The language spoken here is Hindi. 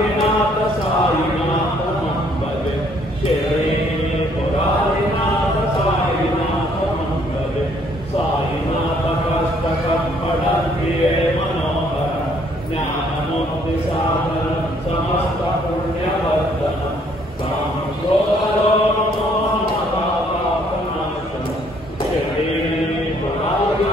श्रीनाथसायिणा